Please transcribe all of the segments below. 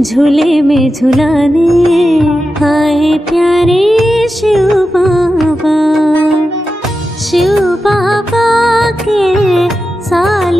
झूले में झुलाने आए प्यारे शिव बाबा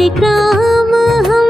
सालिग्राम हम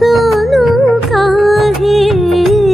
दोनों का है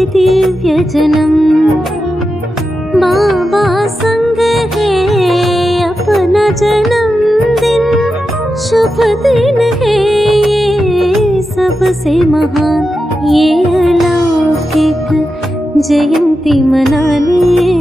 दिव्य जन्म। बाबा संग है अपना जन्मदिन शुभ दिन है ये सबसे महान। ये अलौकिक जयंती मनाने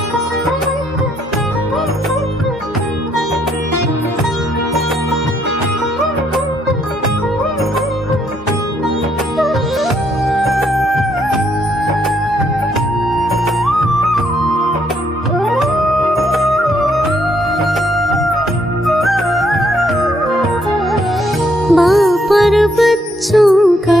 माँ पर बच्चों का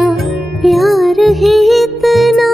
प्यार है इतना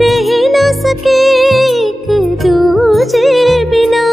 रह न सके एक दूजे बिना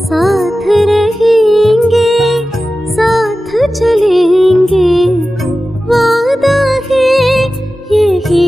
साथ रहेंगे साथ चलेंगे वादा है यही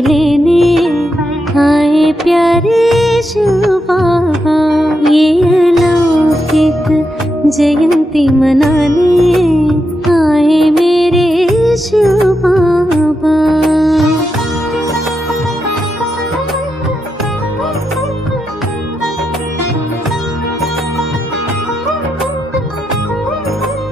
लेने आए प्यारे बाबा ये अलौकिक जयंती मनाने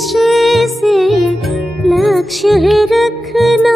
निश्चय से लक्ष्य है रखना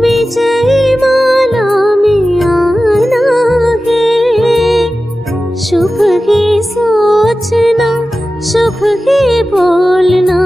विजय माला में आना है। शुभ ही सोचना शुभ ही बोलना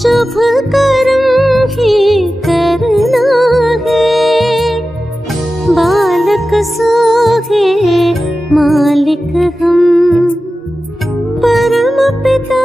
शुभ कर्म ही करना है। बालक सोहे मालिक हम परम पिता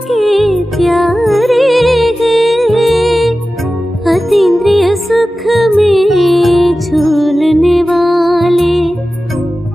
के प्यारे हैं। अतीन्द्रिय सुख में झूलने वाले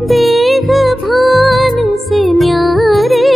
देह भान से न्यारे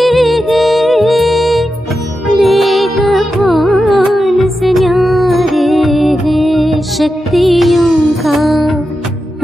हैं। देह भान से न्यारे हैं। शक्तियों का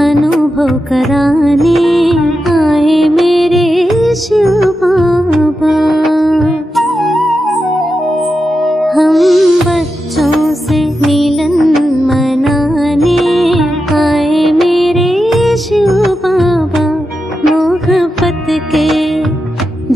अनुभव कराने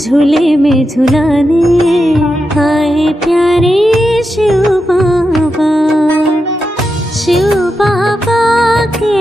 झूले में झुलाने आए प्यारे शिव बाबा। शिव बाबा के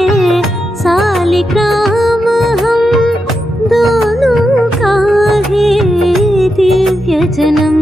सालिग्राम हम दोनों का है दिव्य जन्म।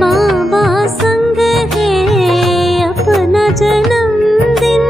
बाबा संग है अपना जन्मदिन।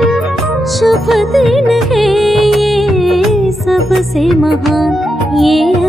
शुभ दिन है ये सबसे महान। ये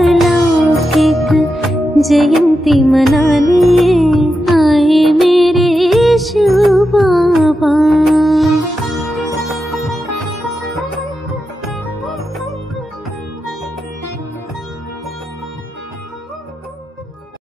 జయంతి మనాలియే.